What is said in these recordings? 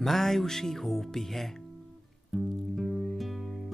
Májusi hópihe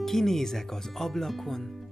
Kinézek az ablakon,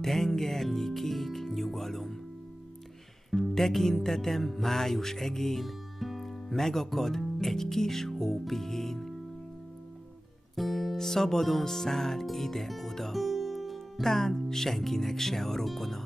tengernyi kék nyugalom. Tekintetem május egén, megakad egy kis hópihén. Szabadon száll ide-oda, tán senkinek se a rokona.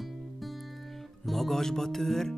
Magasba tör,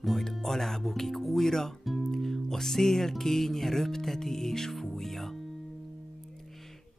majd alábukik újra, a szél kénye röpteti és fújja.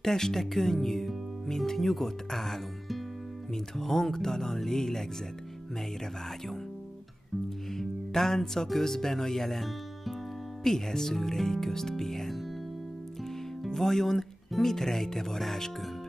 Teste könnyű, mint nyugodt álom, mint hangtalan lélegzet, melyre vágyom. Tánca közben a jelen, piheszőrei közt pihen. Vajon mit rejte varázsgömb?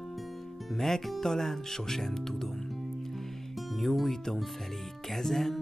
Meg talán sosem tudom. Nyújtom felé kezem,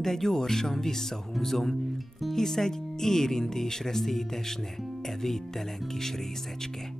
de gyorsan visszahúzom, hisz egy érintésre szétesne e védtelen kis részecske.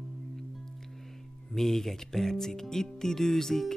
Még egy percig itt időzik,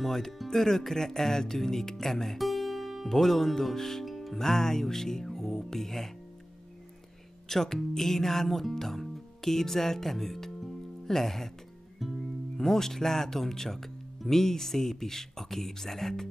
majd örökre eltűnik eme, bolondos, májusi hópihe. Csak én álmodtam, képzeltem őt? Lehet. Most látom csak, mi szép is a képzelet.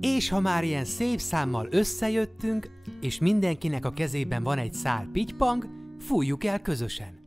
És ha már ilyen szép számmal összejöttünk, és mindenkinek a kezében van egy szál pitypang, fújjuk el közösen.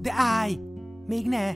De állj! Még ne!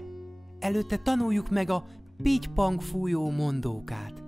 Előtte tanuljuk meg a pitypang fújó mondókát.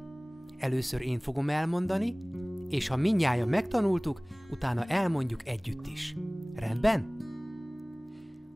Először én fogom elmondani, és ha minnyája megtanultuk, utána elmondjuk együtt is. Rendben?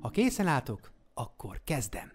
Ha készen álltok, akkor kezdem.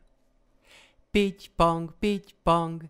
Pitypang, pitypang,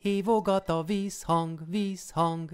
hívogat a vízhang, vízhang,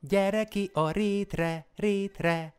gyere ki a rétre, rétre,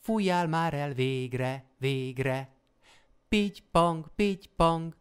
fújjál már el végre, végre. Pitypang, pitypang,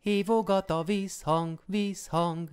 hívogat a vízhang, vízhang,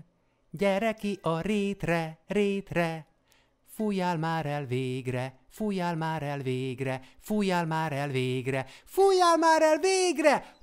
gyere ki a rétre, rétre, fújjál már el végre, fújjál már el végre, fújjál már el végre, fújjál már el végre!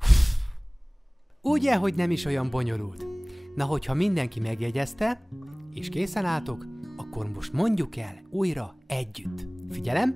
Ugye, hogy nem is olyan bonyolult? Na, hogyha mindenki megjegyezte, és készen álltok, akkor most mondjuk el újra együtt. Figyelem!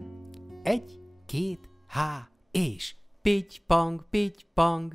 Egy, két, há, és. Pitty-pang, pitty-pang,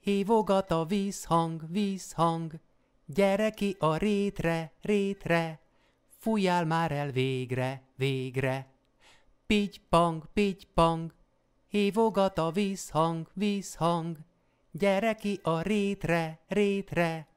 hívogat a vízhang, vízhang, gyere ki a rétre, rétre, fújjál már el végre, végre. Pitty-pang, pitty-pang, hívogat a vízhang, vízhang, gyere ki a rétre, rétre,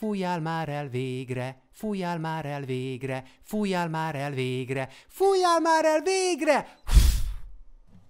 fújjál már el végre, fújjál már el végre, fújjál már el végre, fújjál már el végre!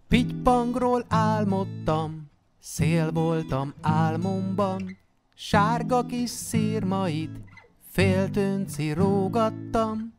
Pitypangról álmodtam, szél voltam álmomban, sárga kis szírmait féltönci rógattam,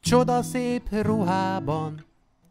csoda szép ruhában,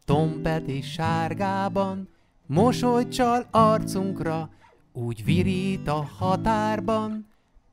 tompeti sárgában, mosolycsal arcunkra, úgy virít a határban,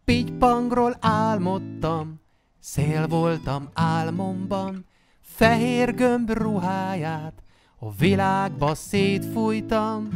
pitypangról álmodtam, szél voltam álmomban, fehér gömb ruháját, a világba szétfújtam.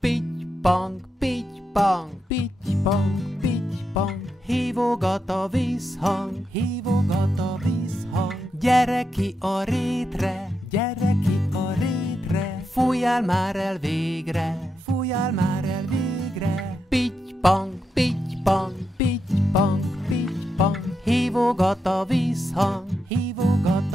Pitty-pang, pitty-pang, pitty-pang, pitty-pang, hívogat a vízhang, hívogat a vízhang. Gyere ki a rétre, gyere ki a rétre, fújjál már el végre, fújjál már el végre. Pitty-pang, pitty-pang, pitty-pang, pitty-pang, hívogat a vízhang, hívogat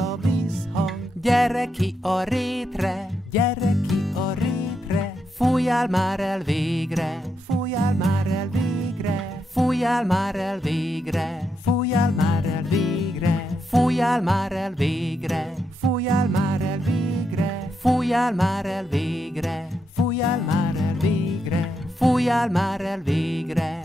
a vízhang. Gyere ki a rétre, gyere ki a rétre, fújjál már el végre, fújjál már el végre, fújjál már el végre, fújjál már el végre, fújjál már el végre, fújjál már el végre, fújjál már el végre, fújjál már el végre, fújjál már el végre,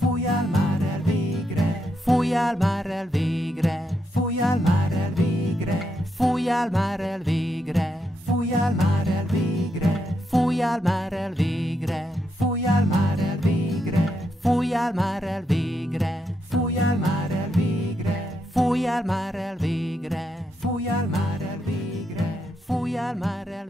fújjál már el végre, fújjál már el végre, fújjál már el végre, fújjál már el végre, fújjál már el végre, fújjál már el végre, fújjál már el végre, fújjál már el végre, fújjál már el végre, fújjál már el végre, fújjál már el végre, fújjál már el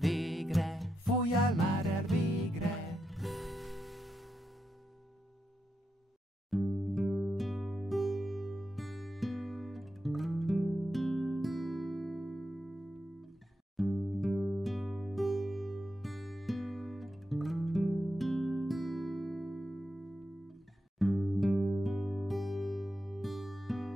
végre, induljál már el végre.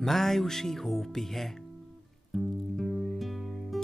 Májusi hópihe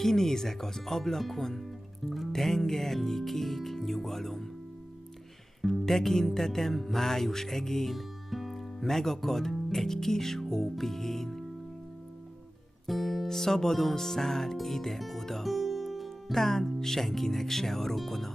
Kinézek az ablakon, tengernyi kék nyugalom. Tekintetem május egén, megakad egy kis hópihén. Szabadon száll ide-oda, tán senkinek se a rokona.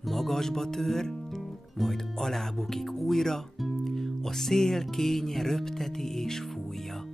Magasba tör, majd alábukik újra, a szél kénye röpteti és fújja.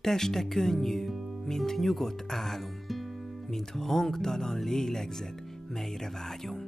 Teste könnyű, mint nyugodt álom, mint hangtalan lélegzet, melyre vágyom.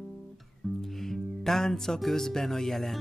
Tánca közben a jelen,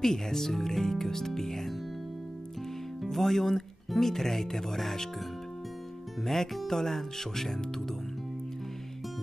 piheszőrei közt pihen. Vajon mit rejte varázsgömb? Meg talán sosem tudom.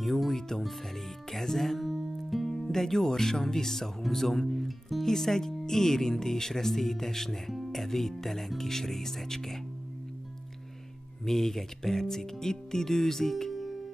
Nyújtom felé kezem, de gyorsan visszahúzom, hisz egy érintésre szétesne e védtelen kis részecske. Még egy percig itt időzik,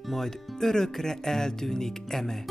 majd örökre eltűnik eme,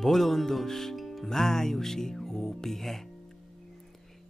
bolondos, májusi hópihe.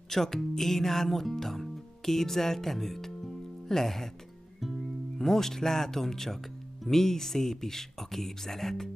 Csak én álmodtam, képzeltem őt? Lehet. Most látom csak, mi szép is a képzelet.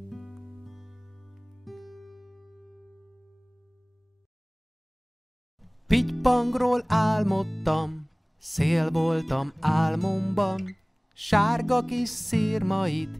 Pitypangról álmodtam, szél voltam álmomban, sárga kis szírmait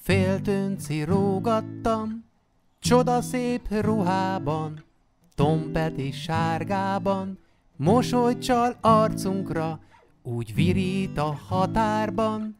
féltönci rógattam, csoda szép ruhában, tompeti sárgában, mosolycsal arcunkra, úgy virít a határban,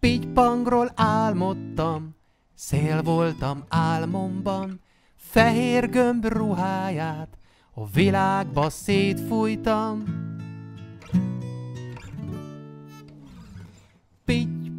pitypangról álmodtam, szél voltam álmomban, fehér gömb ruháját, a világba szétfújtam.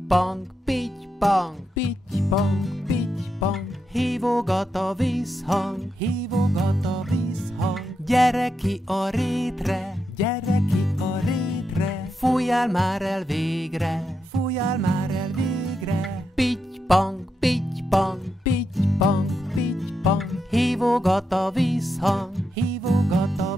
Pitty-pang, pitty-pang, pitty-pang, pitty-pang, hívogat a vízhang, hívogat a vízhang. Gyere ki a rétre, gyere ki a rétre, fújjál már el végre, fújjál már el végre. Pitty-pang, pitty-pang, pitty-pang, pitty-pang, hívogat a vízhang, hívogat a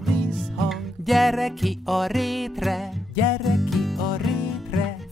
vízhang. Gyere ki a rétre, gyere ki a rétre,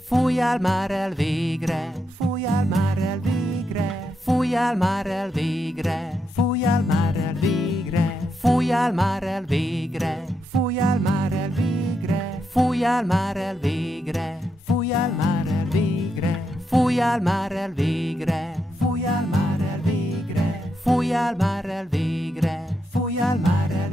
fújjál már el végre, fújjál már el végre, fújjál már el végre, fújjál már el végre, fújjál már el végre, fújjál már el végre, fújjál már el végre, fújjál már el végre, fújjál már el végre, fújjál már el végre, fújjál már el végre, fújjál már el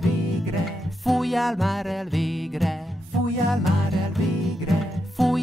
végre, fújjál már el végre, fújjál már el végre,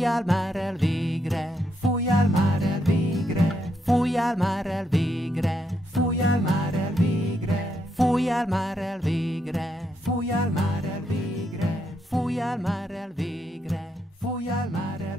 fújjál már el végre, fújjál már el végre, fújjál már el végre, fújjál már el végre, fújjál már el végre, fújjál már el végre, fújjál már el végre, fújjál már el